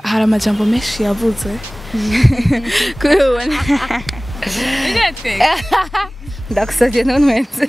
hari amajambo menshi yavuze ndagusabye ntunwenze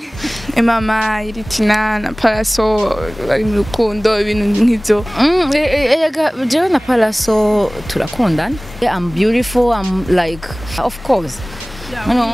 imama iritina na paraso bari mu rukundo ibintu nk'ibyo. Mm, e- e- erega jewe na Palaso turakundana. I'm beautiful I'm like of course.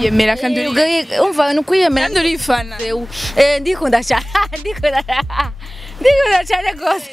Yemera kandi Uga- umva ni ukwiyemera kandi urifana. Eh, ndikunda cyane ndikunda cyane rwose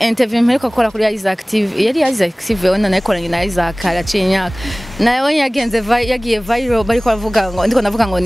interview mperuka gukora kuri Isaac TV yari Isaac TV wenda nayikoranye na Isaac araciye imyaka nawe yagenze yagiye viral bariko baravuga ngo ndiko ndavuga ngo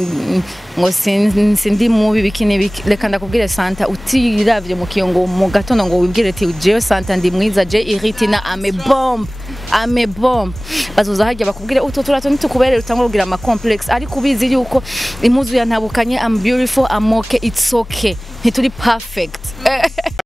ngo sin- sindi mubi biki n'ibiki reka ndakubwire Santa utiravye mu kiyongo mu gatondo ngo wibwire ati jewe Santa ndi mwiza je iritina ame bomb ame bomb. Bazoza hajya bakubwire uto turato nitukuberera utangura kugira ama complex. Ariko ubizi yuko impuzu yantabukanye I'm beautiful I'm okay it's okay. Ntituri perfect.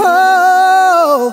Oh.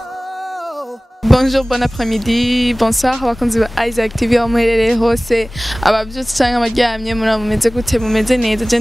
bonjour bon après-midi bonsoir abakunzi ba Isaac TV aho muherereye hose ababyutse cyangwa mumeze neza je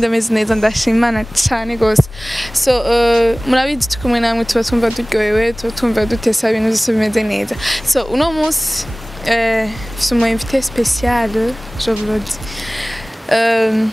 cyane gose so uh, murabizi turi kumwe namwe tuba twumva turyohewe tuba twumva dutesa so uno invité spécial je Euh,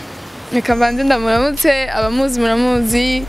reka mbanze ndamuramutse abamuzi muramuzi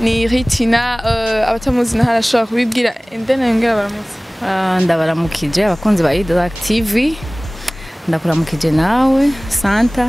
ni Ritina uh, abatamuzi naho arashobora kubibwira endene yongera baramutse Ah, ndabaramukije abakunzi ba Isaac TV ndakuramukije nawe Santa.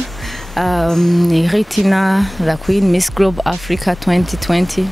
Um, ni Ritina la Queen Miss Globe Africa 2020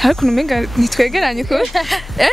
hari ukuntu umenga ntitwegeranye ko? Eh?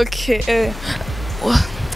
Ok eh,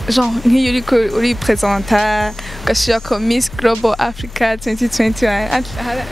genre nk'iyo uriko uripresenta ugashira ko miss global africa 2021 Ati- hari-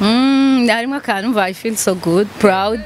mm, harimo akantu mva I feel so good proud.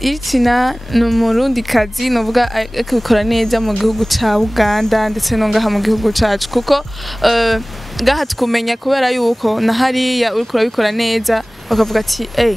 Iritina ni umurundi kazi novuga ariko bikora neza mu gihugu ca uganda ndetse no ngaha mu gihugu cacu. Kuko uh, ngaha tukumenya kubera yuko na hariya uriko urabikora neza bakavuga ati ey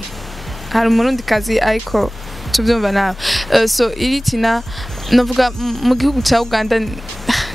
hari umurundi kazi ariko tubyumva nawe. Uh, so iritina novuga m- mu gihugu ca uganda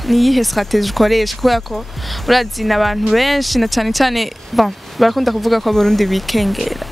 niyihe strategie ukoresha? Kubera ko urazina abantu benshi na cane bon barakunda kuvuga ko abarundi bikengera.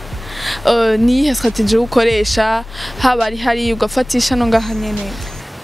Uh, niyihe strategie ukoresha? Haba ari hari ugafatisha no ngaha nyene?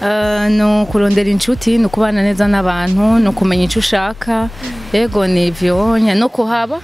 Uh, ni ukurondera inshuti ni ukubana neza n'abantu ni ukumenya icyo ushaka. Yego ni nye no kuhaba.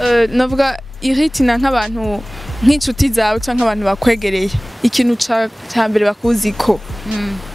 Uh, navuga iritina nk'abantu nk'inshuti zawe canke abantu bakwegereye. Ikintu ca mbere bakuziko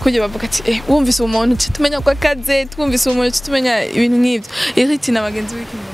kugira bavuga ati eh wumvise umuntu tumenya ko akaze twumvise umuntu tumenya ibintu nk'ivyo iritina bagenzi b'ikintu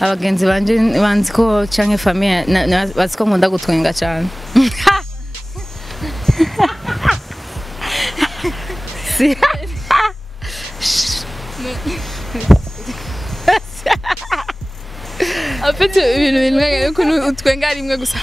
abagenzi banje banzi ko canke na- na- bazi ko nkunda gutwenga cyane Si- afite ibintu bimwe utwenga rimwe gusa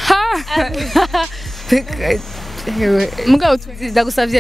mugabo utwenga ndagusavye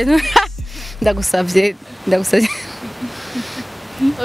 ndagusavye ndagusavye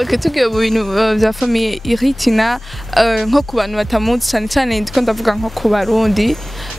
Ok, tugiye mu bintu vya famiye iritina uh, nko ku bantu batamuzi cyane cyane ndiko ndavuga nko ku barundi.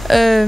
Uh,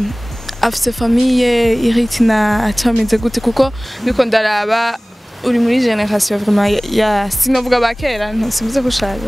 afise famiye iritina acameze gute kuko. Ndiko ndaraba uri muri generation vraiment ya, sinovuga ba kera ntusimuze gushaje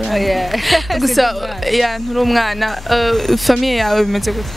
gusa ya nturi umwana. Uh, famiye yawe bimeze gute?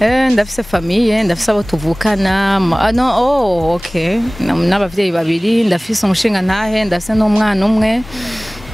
Eh, ndafise famiye ndafise abo tuvukana. Ah, no oh okay. Na- n'abavyeyi babiri ndafise umushinga ntahe ndafise n'umwana umwe.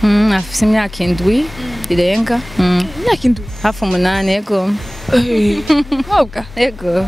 Mm, afise imyaka indwi irenga. Mm, imyaka indwi? Hafi umunani yego. Yego.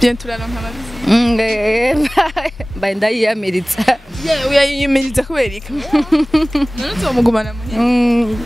Bien turaronka ababizi Mm, eh, mbaye ndayiyamiritsa yeah, uyayimiriza kubera iki none uzomugumana muhira Mm,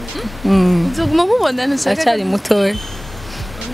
mm, uzoguma mubona ntushaka acari mutoya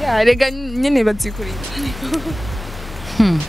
Ya, rega nyene bazikurikira Hmm.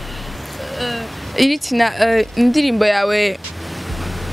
iritina uh, indirimbo yawe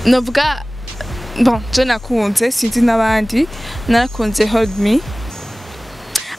novuga bon je nakunze sinzi n'abandi narakunze hold me.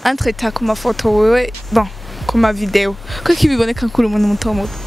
Entreta ku mafoto wewe bon ku mavideo kuko ibiboneka kuri umuntu muto muto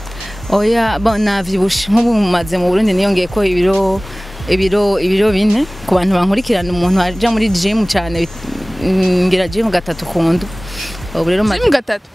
oya bon navyibushe nk'ubu maze mu Burundi niyongeye ko ibiro ibiro ibiro bine. Ku bantu bankurikirana umuntu aja muri gym cyane ngira gym gatatu kundu ubu rero maze mu gatatu.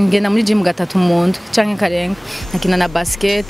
Ngenda muri gym gatatu mu ndwi canke karenga. Nkakina na basket.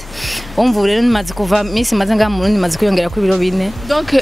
Umva ubu rero nimaze kuva misi maze ngaha mu Burundi maze kwiyongera ku biro bine. Donc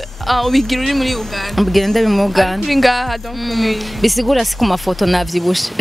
ubigira uri muri uganda. Mbwira ndabi mu Uganda. uri ngaha donc ni- bisigura si ku mafoto navyibushe.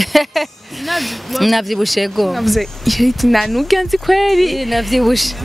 Navyibushe. Go. Navuze nanuga nzi kweri. Navyibushe.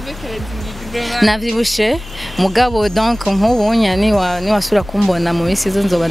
Navyibushe. Mugabo donc nk'ubunya niwa niwasubira kumbona mu minsi izo nzoba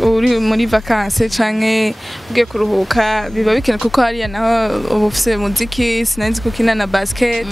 uri muri vacances canke ugiye kuruhuka biba bikenewe kuko hariya naho uba ufise muziki sinanzi ko ukina na basket.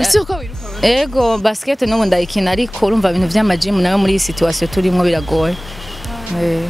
Ese uko wiruka? Wewe? ego basket n'ubu ndayikina ariko urumva ibintu vy'amajimu nawe muri iyi situation turimo biragoye. Eh.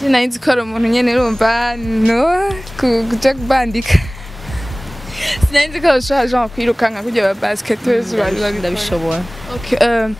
sinanzi ko ari umuntu nyene urumva no ku- kuja kubandika sinanzi ko genre kwirukanka kurya ba wese urabikora ndabishobora euh,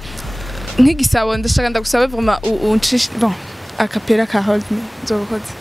nk'igisabo ndashaka ndagusaba u- uncishe bon akapera ka hold me nzokoze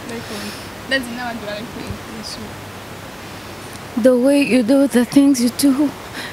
ndazi n'abandi barabikora The way you do the things you do,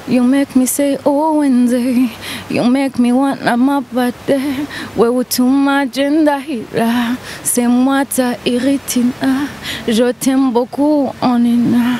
you make me say oh Wednesday. You make me want a birthday. Wewe utuma agenda hira, c'est moi ta iritina. Je t'aime beaucoup, on est là.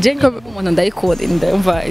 Jenye umuntu ndayikunda ndumva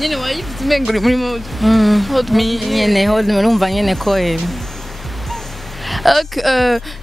nyine wayivuze umenga uri muri mode Mm. hold me nyene hold me urumva nyene ko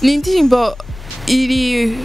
ni indirimbo iri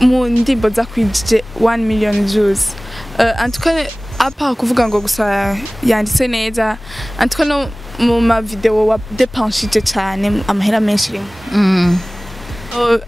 mu ndirimbo zakwijije 1 million views. Uh, antuka apa kuvuga ngo gusa yanditse neza antuka no mu mavideo wadepanshije cyane amahera menshi rimwe mm.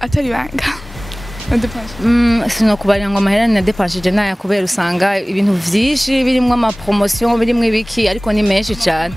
atari banga Mm, sinokubarira ngo amahera nadepanshije naya kubera usanga ibintu vyinshi birimwo amapromotion birimwo ibiki ariko ni menshi cyane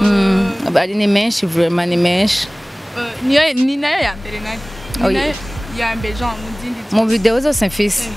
Mm, ari ni menshi vraiment ni menshi. Uh, niyo ni na yo ya mbere na yo Oh, ni ya mbere mu mu video zose mfise.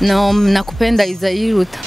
No nakupenda izayiruta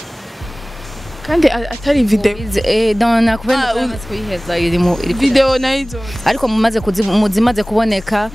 kandi atari video. Ubizi- eh, nakupenda Ah, kuyiheza iri mu iri ku- video na yo ariko mumaze kuzi- mu zimaze kuboneka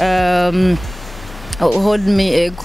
um, hold me ego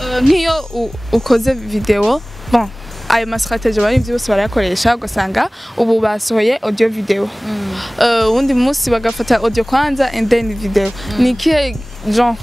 Uh, nk'iyo ukoze video bon. ayo mastrategie abarivyi bose barayakoresha ugasanga ubu basohoye audio video. Uh, uwundi munsi bagafata audio kwanza and then video. Ni ikihe genre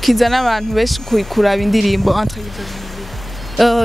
kizana abantu benshi ku- kuraba indirimbo entre? Uh,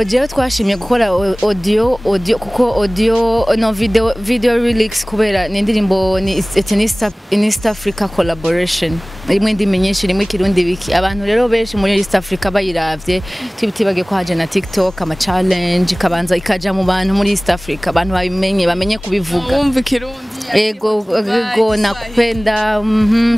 jewe twashimye gukora audio audio kuko audio no video video lyrics kubera ni indirimbo ni East, Africa collaboration. Rimwe ndimi nyinshi rimwe kirundi biki abantu rero benshi muri East Africa bayiravye tibitibage ko haje na TikTok ama challenge kabanza ikaja mu bantu muri East Africa abantu babimenye bamenye kubivuga wumva ikirundi ego ego nakupenda mhm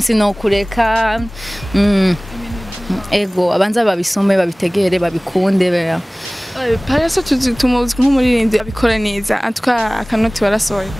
sinokureka mm. Ego abanza babisome babitegere babikunde bera Uh, paraso tumuzi nk'umuririmbyi abikora neza antuka akanoti barasohoye.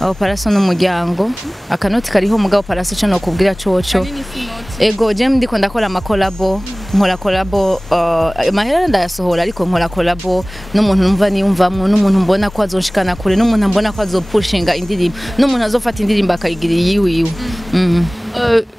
Aho paraso n'umuryango akanoti kariho mugabo paraso cyo nokubwira coco. Kanini si noti. ego je ndiko ndakora amakolabo nkora kolabo uh, mahera ndayasohora ariko nkora kolabo n'umuntu numva niyumvamwo n'umuntu mbona ko azonshikana kure n'umuntu mbona ko azopushinga indirimbo n'umuntu azofata indirimbo akayigira iyiwiwe Mhm. Uh,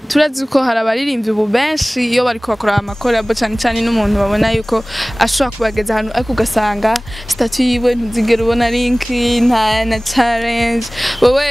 turazi ko hari abaririmbyi ubu benshi iyo bariko bakora amakorabo cyane cyane n'umuntu babona yuko ashobora kubageza ahantu ariko ugasanga statu yiwe ntuzigera ubona linki nta na challenge. Wowe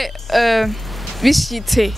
bishitse.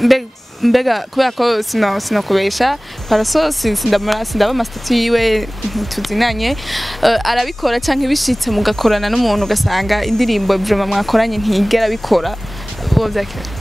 Mbe- mbega kubera ko sino sinokubesha paraso sin- sindamura sindaba amasitatu yiwe ntituzinanye uh, arabikora canke bishitse mugakorana n'umuntu ugasanga indirimbo mwakoranye ntigera bikora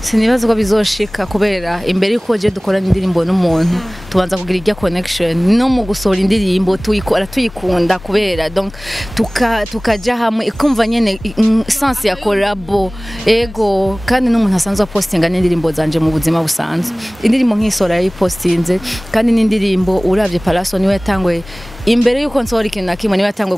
sinibaza ko bizoshika kubera imbere yuko je dukorana indirimbo n'umuntu tubanza kugira irya connection. No mu gusohora indirimbo tuyikora tuyikunda kubera donc tuka tukaja hamwe ikumva nyene i- mm, sense ya collabo ego kandi n'umuntu asanzwe apostinga n'indirimbo zanje mu buzima busanzwe. Indirimbo nk'isora yayipostinze kandi n'indirimbo uravye Palaso ni we yatangwe imbere yuko nsohora ikintu na kimwe ni we yatangwe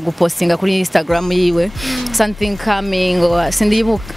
gupostinga kuri Instagram yiwe. Something coming sindibuka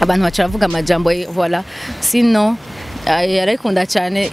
abantu baca bavuga amajambo voilà sino eh, yarayikunda cyane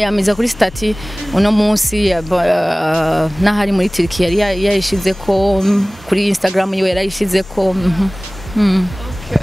yamiza kuri stati uno munsi yaba- n'ahari muri Turkiya yari ya- yayishizeko mm, kuri Instagram yiwe yarayishizeko mhm. Mm.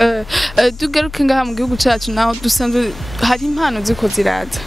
Eh, eh, tugaruke ngaha mu gihugu cyacu naho dusanzwe hari impano ziko ziraza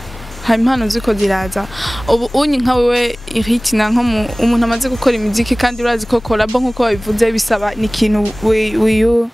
hari impano ziko ziraza ubu unyi nka wewe iritina nko mu- umuntu amaze gukora imiziki kandi urazi ko kolabo nk'uko babivuze bisaba ni ikintu wi- wiyu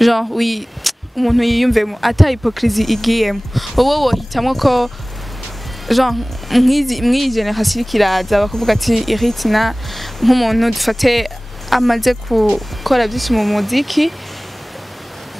genre umuntu yiyumvemo ata hypocrisie igiyemo. Wowe wohitamwo ko genre nk'izi mw'iyi generation iriko iraza bakavuga ati iritina nk'umuntu dufate amaze gukora byinshi mu muziki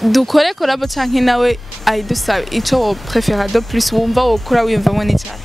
dukore korabo canke nawe ayidusabe. Ico wo prefera do plus wumva wokora wiyumvamo n'icyayi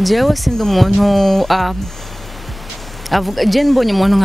jewe sindi umuntu avuga je mbonye umuntu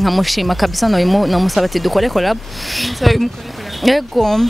nkamushima kabisa nomusaba ati dukore collab. Yego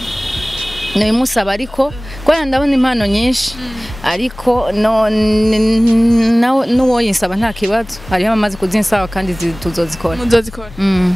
noyimusaba ariko kubera ndabona impano nyinshi ariko no n- nawe- n'uwoyinsaba nta kibazo. Hariho abamaze kuzinsaba kandi zi- tuzozikora. Mm.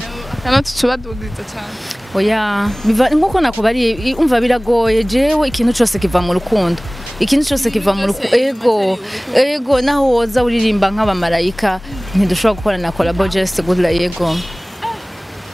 nk'uko nakubariye umva biragoye jewe ikintu cyose kiva mu rukundo. Ikintu cyose kiva mu rukundo ego ego naho woza uririmba nk'abamarayika ntidushobora gukora na collabo just gutya yego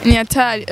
ni atari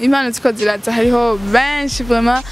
impano ziko ziraza hariho benshi vraiment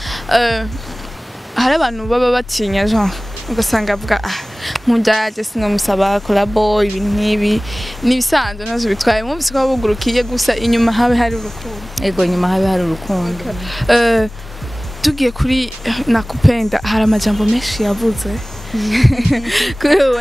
hari abantu baba batinya genre ugasanga avuga ah nk'ujyaje sinamusaba kolabo ibintu nk'ibi nibisanzwe na zo bitwaye mwumvise ko bugurukiye gusa inyuma habe hari urukundo ego nyuma habe hari urukundo Euh, tugiye kuri nakupenda hari amajambo menshi yavuze ubu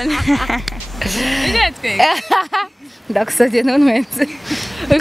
ndagusabye ntunwetse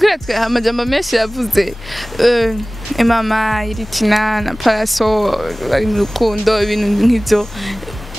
kuri twe amajambo menshi yavuze Euh, mama iritina na paraso bari mu rukundo ibintu nk'ibyo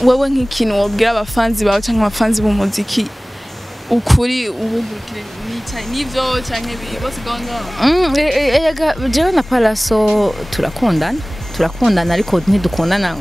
wowe nk'ikintu wabwira abafanzi bawe cyangwa abafanzi b'umuziki ukuri ubugurukire n'icyayi n'ibyo cyangwa bose e- ega jewe na Palaso turakundana turakundana ariko ntidukundana.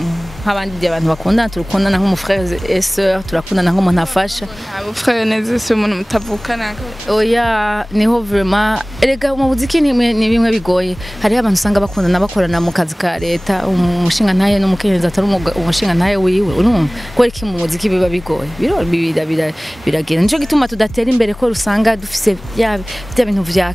Mm, nk'abandi abantu bakundana turakundana nk'umufrère et sœur turakundana nk'umuntu afasha frere neza si umuntu mutavukana. Oya ni ho vraiment erega mu muziki ni bimwe- bigoye. Hariho abantu usanga bakundana bakorana mu kazi ka leta umushinga ntaye n'umukenyezi atari umushinga ntaye wiwe urumva kubera iki mu muziki biba bigoye? Biro bira- bira- biragenda nico gituma tudatera imbere ko usanga dufise bya bya bintu vya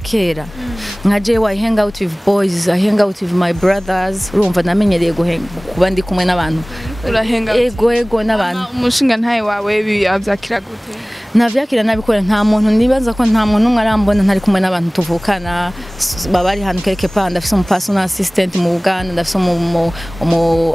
kera. Nka jewe I hang out with boys I hang out with my brothers urumva namenyereye kuba ndi kumwe n'abantu. Ego ego n'abantu. Umushinga ntaye wawe yabyakira gute? Navyakira nabikora nta muntu. Nibaza ko nta muntu umwe arambona ntari kumwe n'abantu tuvukana. Baba ari hano quelque part ndafise umu personal assistant mu Uganda ndafise umu,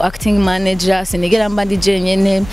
acting manager sinigera mba ndi jenyene.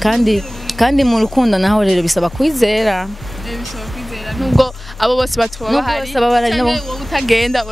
Kandi kandi mu rukundo naho rero bisaba kwizera. Kwizera. Nubwo abo bose batuba Nubwo bahari bose baba nabo- wowe utagenda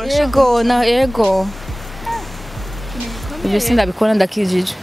na yego. Ibyo sindabikora ndakijije.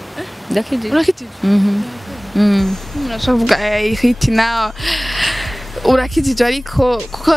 Ndakijije. Urakitije mhm. Mm. urashobora kuvuga eh hiti nawe urakitije ariko kuko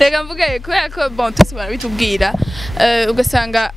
reka mvuge kubera ko bon twese barabitubwira eh, ugasanga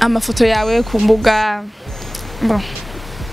amafoto yawe ku mbuga bon.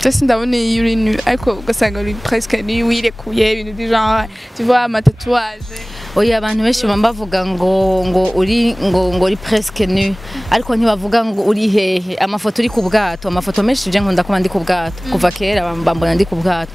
Twese ndabona iyo uri nu ariko ugasanga uri presque ni wirekuye ibintu du genre tu vois amatatuwaje oya abantu benshi baba bavuga ngo ngo uri ngo ngo uri presque nu. Ariko ntibavuga ngo uri hehe. Amafoto uri ku bwato. Amafoto menshi je nkunda kuba ndi ku bwato. Kuva kera bam- bambona ndi ku bwato.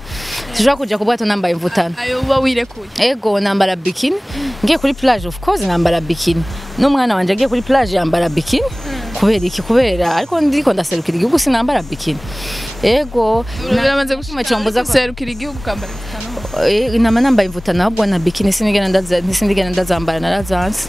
Sishobora kuja ku bwato nambaye imvutano. Ayo uba wirekuye ego nambara bikini. Ngiye kuri plage of course nambara bikini. N'umwana wanje agiye kuri plage yambara bikini. Kubera iki? Kubera ariko ndiko ndaserukira igihugu sinambara bikini. Ego uramaze kimwe cyombuza ko- guserukira igihugu imvutano Eh, nama nambaye imvutano ahubwo na bikini sinigera ndaza sinigera ndazambara narazanse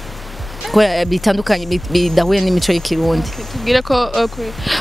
kubera bitandukanye bi- bidahuye n'imico y'ikirundi tubwire ko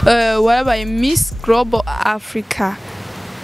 uh, warabaye Miss Global Africa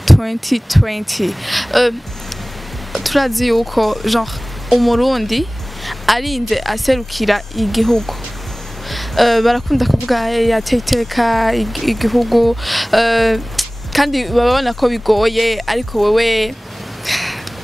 2020 Uh, turazi yuko genre umurundi arinze aserukira igihugu. Barakunda kuvuga "Eh, yateye iteka ig- igihugu uh, kandi babona ko bigoye ariko wewe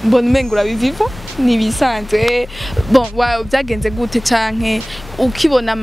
mbona umenga urabiviva ntibisanzwe bon byagenze gute canke ukibona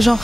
genre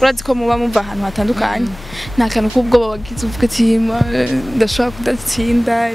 urazi ko muba muva ahantu hatandukanye nta kantu k'ubwoba wagize uvuga ati "Ma, eh, ndashobora kudatsinda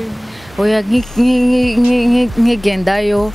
oya nki- nki- nki- nki- nkigendayo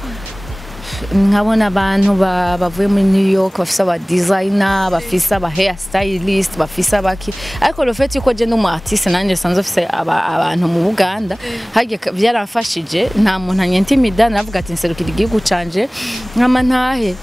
nkabona abantu ba- bavuye muri new york bafise aba designer bafise aba hair stylist bafise abaki ariko fait yuko je n'umu artiste nanje sanzwe mfise aba- abantu mu buganda harya byaramfashije nta muntu anyentimida navuga ati nserukira igihugu canje nkama ntahe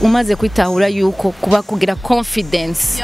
umaze kwitahura yuko kuba kugira confidence.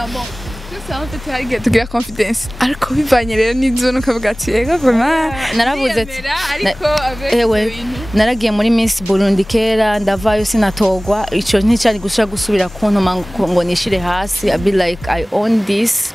Hari igihe tugira confidence. Ariko bivanye rero n'izo ukavuga ati ego vraiment naravuze ati ewe naragiye muri Miss Burundi kera ndavayo sinatogwa. Ico nticari gushaka gusubira kuntuma ngo ngo nishire hasi. I be like I own this.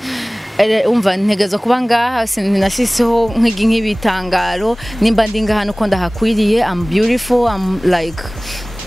Umva ntegezo kuba ngaha sinasiseho nk'igi nk'ibitangaro. Nimba ndi ngaha nuko ndahakwiriye I'm beautiful I'm like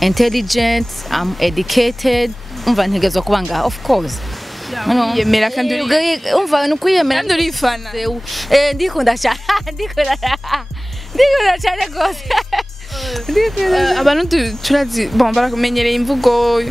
intelligent I'm educated. Umva ntegezo kuba ngaha of course. Yemera kandi umva ni ukwiyemera kandi urifana Eh, ndikunda cyane ndikunda cyane rwose Eh, abantu turazi baramenyereye imvugo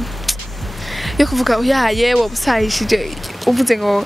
yo kuvuga uyaye wowe usahishije uvuze ngo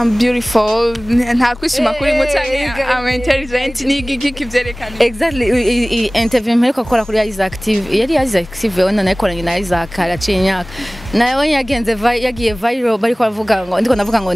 I'm beautiful. Nta kwishima kurimo cyangwa I'm intelligent. Ni iki kivyerekana exactly. Interview mperuka gukora kuri Isaac TV yari Isaac TV wenda nayikoranye na Isaac araciye imyaka nawe yagenze yagiye viral bariko baravuga ngo ndiko ndavuga ngo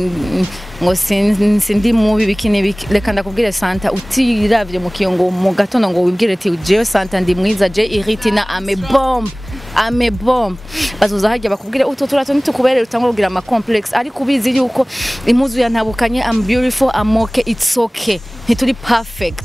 ngo sin- sindi mubi biki. N'ibiki reka ndakubwire Santa utiravye mu kiyongo mu gatondo ngo wibwire ati jewe Santa ndi mwiza je iritina ame bomb ame bomb bazoza hajya bakubwire utu turato nitukubereye utangwa kugira ama complex ariko ubizi yuko impuzu yantabukanye I'm beautiful I'm okay it's okay. Ntituri perfect.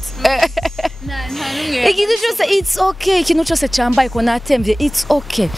Ikintu cyose it's okay. Ikintu cyose cyambaye ko natemvye it's okay.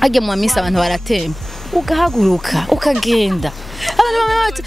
Hajya mu misi abantu baratemba. Ugahaguruka ukagenda. Abantu bamwe bati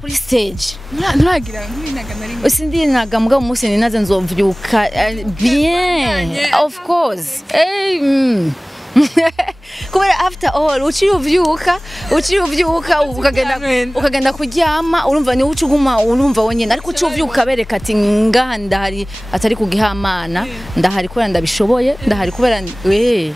kuri stage. Nturagira nk'ibinaga na rimwe. Sindinaga mugabo umunsi ninaze nzovyuka eh, bien. Of course. Mm. kubera after all uciye uvyuka uciye uvyuka ukagenda ukagenda kuryama urumva ni uca uguma urumva wonyene. Ariko uciye uvyuka bereka ati ngaha ndahari atari kugihamana ndahari kubera ndabishoboye ndahari kubera we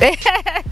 eh,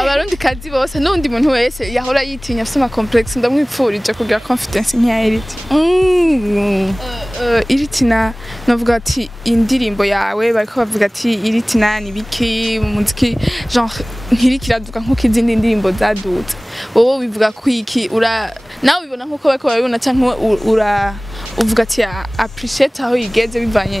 abarundi kazi bose n'undi muntu wese yahora yitinya afite ama complex ndamwipfurije kugira confidence nk'iya Eriti Mm. uh, iritina navuga ati indirimbo yawe bariko bavuga ati iritina ni biki mu muziki genre ntirikiraduka nk'uko izindi ndirimbo zadutse wowe wivuga ko iki ura nawe ubibona nk'uko bariko barabibona u- ura uvuga ati "Ah, appreciate aho igeze bivanye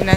na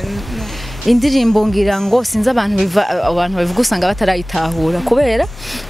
indirimbo ngira ngo sinzi abantu abantu babivuga usanga batarayitahura. Kubera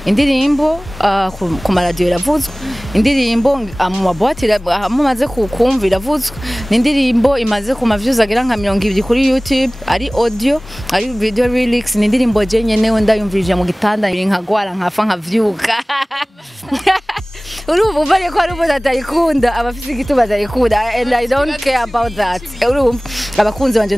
indirimbo ah, ku- maradiyo iravuzwa indirimbo ah, mu mabuwate aho mumaze ku- kumva iravuzwa indirimbo imaze ku maviews agera nka mirongo ibiri kuri youtube ari audio ari video lyrics. Ni indirimbo je nyenewe ndayumvirije mu gitanda nkagwara nkafa nkavyuka urumva umva ariko hari umuntu atayikunda abafite igituma atayikunda and I don't care about that. Urumva abakunzi banje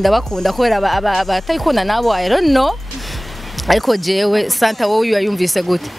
ndabakunda kubera aba- abatayikunda nabo I don't know. Ariko jewe Santa wowe yayumvise gute?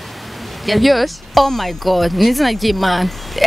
Yes oh my god ni izina ry'Imana.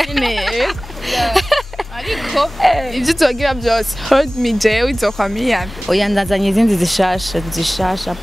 Ariko ibyo tubagira byose. Hold me jewe me iyambere oya ndazanye izindi zishasha zishasha.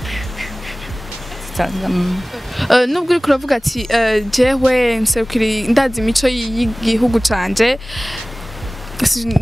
Mm. Uh, nubwo uri kuravuga ati uh, jewe nserukiri ndazi imico y'igihugu canje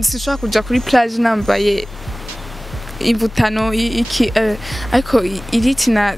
sishobora kujya kuja kuri plage nambaye imvutano iki uh, ariko iritina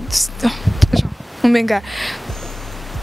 umenga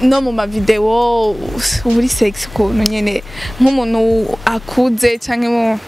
no mu mavideo uri sexy ukuntu nyene nk'umuntu akuze canke mu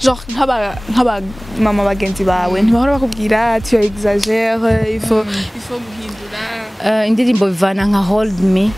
genre nk'aba nk'abamama bagenzi bawe ntibahora bakubwira tu exagere il faut il faut guhindura. Eh, indirimbo bivana nka hold me.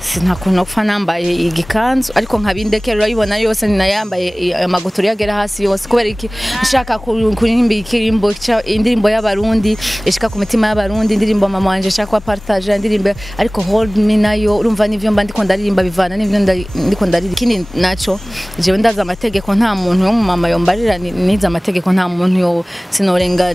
Sinakunda gupfa nambaye igikanzu ariko nkabindekera urayibona yose ninayambaye amagotoro yagera hasi yose kubera iki? Nshaka ku- kuririmba ikirimbo indirimbo y'abarundi ishika ku mitima y'abarundi indirimbo mama wanje nshaka kuba partage indirimbo ariko hold me na yo urumva n'ivyo mba ndiko ndaririmba bivana n'ivyo ndiko ndaririmba. Ikindi naco jewe ndazi amategeko nta muntu wo mu mama yombarira ni- nize amategeko nta muntu yo sinorenga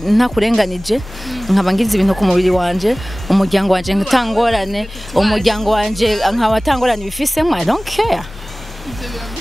ntakurenganije nkaba ngize ibintu ku mubiri wanje umuryango wanje utangorane umuryango wanje nkaba atangorane bifisemo I don't care.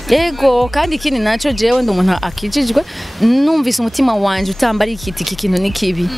Yego kandi ikindi naco jewe ndi umuntu akijijwe numvise umutima wanje utamba ari ikiti iki kintu ni kibi.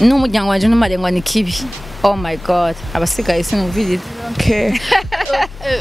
N'umuryango wanje n'umarengwa ni kibi. Oh my god abasigaye sinumviriza Okay.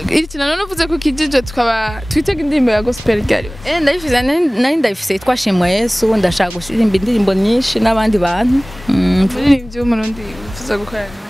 Iri kintu none uvuze ko kijije tukaba twitega indirimbo ya gospel ryari. Eh, ndayifise nari ndayifise yitwa shimwa yesu ndashaka gusirimba indirimbo nyinshi n'abandi bantu. Mm, Umuririmbyi w'umurundi wifuza gukorana.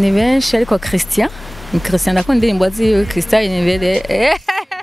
Ni benshi ariko christian. Ni christian ndakunda indirimbo ziwe christian ni imbere Eh,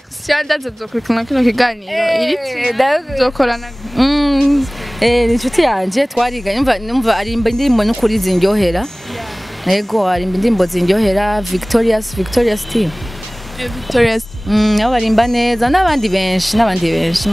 Siyandaze tuzokurikirana kino kiganiro. Iri eh, ni inshuti yanje twariga numva arimba indirimbo n'ukuri zinryohera yego harimba indirimbo zindyohera victorious victorious team. Victorious. Nabo barimba neza n'abandi benshi n'abandi benshi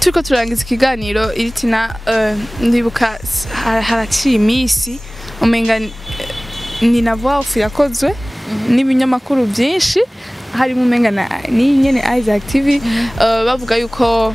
turiko turangiza ikiganiro iritina ndibuka haraciye iminsi umenga ni na off yakozwe n'ibinyamakuru byinshi harimo umenga na ni nyene Isaac TV eh, bavuga yuko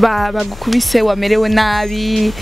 bagukubise wamerewe nabi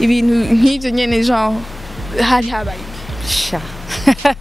ibintu nk'ivyo nyene genre hari habaye.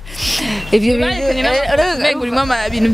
barekanye bintu n'amakuru urimo ibintu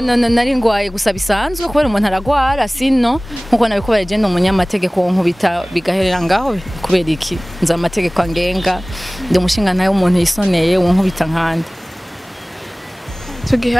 no, nari ngwaye gusa bisanzwe kubera umuntu aragwara sino nk'uko nabikubaye je ni umunyamategeko nkubita bigaherera ngaho kubera iki? Nzi amategeko angenga ndi umushinga ntayo umuntu yisoneye unkubita nkande icyo gihe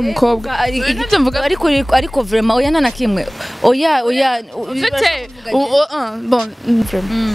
umukobwa. Ari- Oya, ntabyo mvuga ariko vraiment oya nana kimwe. Oya oya Ufite? uh, bon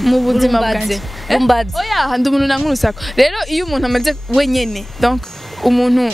mu buzima bwanjye. Eh? oya ndi umuntu nanga urusako rero iyo umuntu amaze wenyene donc umuntu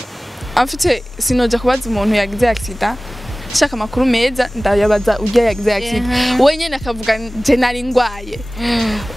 afite sinoja kubaza umuntu yagize accident shaka amakuru meza ndayabaza ujya yagize accident Mhm. wenyene akavuga je nari ngwaye.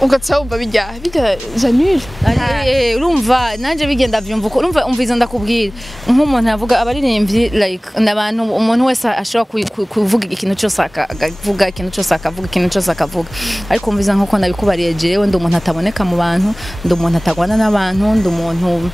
Ugaca wumva bijya bijya janure Ari- eh, urumva nanje bigenda vyumva uko urumva umviza ndakubwira. Nk'umuntu yavuga abaririmbyi like n'abantu umuntu wese ashobora ku- ku- kuvuga ikintu cyose aka- akavuga ikintu cyose akavuga ikintu cyose akavuga. Ariko umviza nk'uko nabikubariye jewe ndi umuntu ataboneka mu bantu ndi umuntu atagwana n'abantu ndi umuntu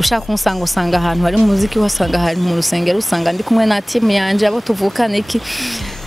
ushaka kumusanga usanga ahantu hari umuziki wasanga hari mu rusengero usanga ndi kumwe na timu yanje abo tuvukana iki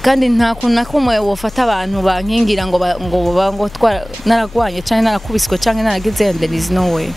kandi nta kuntu na kumwe wofata abantu bankingira ngo ngo ngo twara naragwanye canke narakubiswe canke naragize there is no way.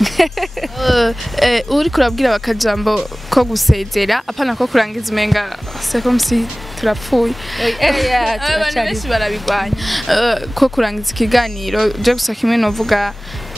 Uri kurabwira bakajambo ko gusezera apana ko kurangiza umenga c'est comme si turapfuye. Abantu benshi barabigwanya. Eh, ko kurangiza ikiganiro je gusa kimwe novuga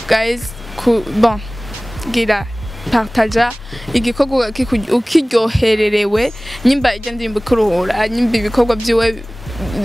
guys ku bon. Gira partaja igikorwa ukiryohererewe nyimba ijya ndirimbo ikuruhura nyimba ibikorwa byiwe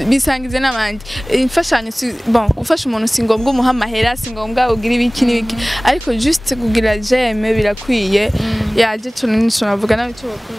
bisangize n'abandi. Imfashanyo si bon gufasha umuntu si ngombwa umuha amahera si ngombwa ugira ibiki n'ibiki. Ariko juste kugira jeme birakwiye yaje tuni nico navuga nawe cyo bakora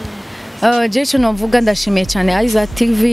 Uh, je ico novuga ndashimiye cyane Isaac TV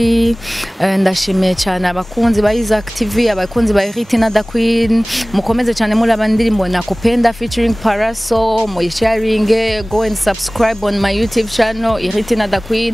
eh, ndashimiye cyane abakunzi ba Isaac TV abakunzi ba Ritina da Queen. Mukomeze cyane muri abandirimbo nakupenda featuring Paraso muyisharing go and subscribe on my YouTube channel Ritina da Queen.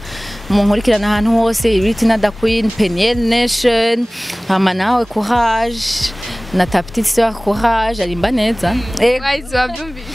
Munkurikirana ahantu hose Ritina da Queen Peniel Nation hama nawe courage. Na ta petite sœur courage arimba neza Ego, guys babyumvise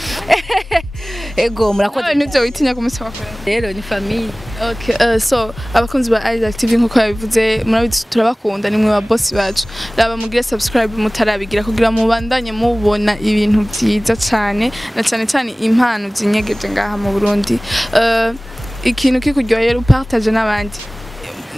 ego murakoze ni byo witinya kumusaba rero ni famille Okay, uh, so abakunzi ba Isaac TV nk'uko yabivuze murabizi turabakunda nimwe ba boss bacu raba mugire subscribe mutarabigira kugira mubandanye mubona ibintu byiza cyane na cyane cyane impano zinyegeje ngaha mu Burundi uh, ikintu kikuryohera upartage n'abandi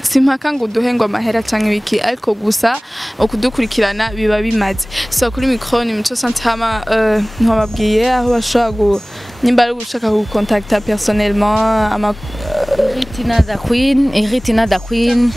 simpaka ngo uduhe ngo amahera cyangwa ibiki ariko gusa ukudukurikirana biba bimaze. So kuri mikoro ni mico sante hama uh, ntibababwiye aho bashobora nimba ari gushaka kugukontakita personnellement ama Ritina da Queen Ritina da Queen.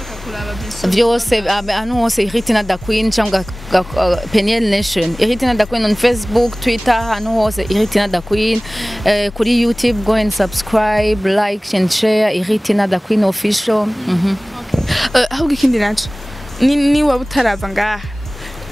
Vyose ahantu hose Ritina da Queen cyangwa Peniel Nation. Ritina da Queen on Facebook Twitter ahantu hose Ritina da Queen. Eh, kuri YouTube go and subscribe like and share Ritina da Queen official. Mhm. Eh, ahubwo ikindi naco ni ni waba utarava ngaha.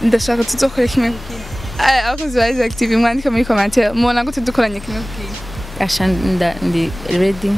Ndashaka tuzokore kimwe ku kindi. Abakunzi ba Isaac TV mwandike muri commentaire mubona gute dukoranye kimwe ku kindi. Asha ndi ready.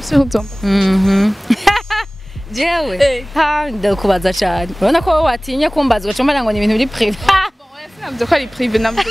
Ese uzomba Mhm. jewe. Ha ndakubaza cyane. Urabona ko watinya kumbazwa cyo ngo ni ibintu biri privé. Sinavuze ko ari prive navuze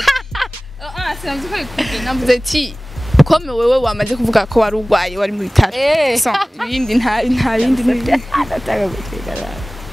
ah sinavuze ko ari prive navuze ati kome wewe wamaze kuvuga ko wari urwaye wari mu bitaro? Eh. so ibindi nta bindi ndataka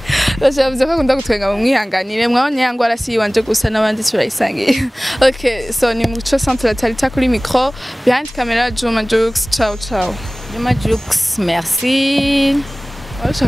bavuze ko akunda gutwenga mu mwihanganire. Mwabonye ya ngwara si gusa n'abandi turayisangiye. Okay so ni muco centre tarita kuri micro behind camera Juma Jux ciao ciao. Juma Jux merci.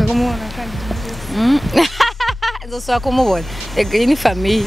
Kumubona kandi Nzosubira kumubona ego iyi ni famiye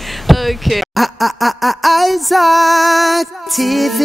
Isaac TV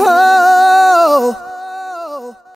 oh.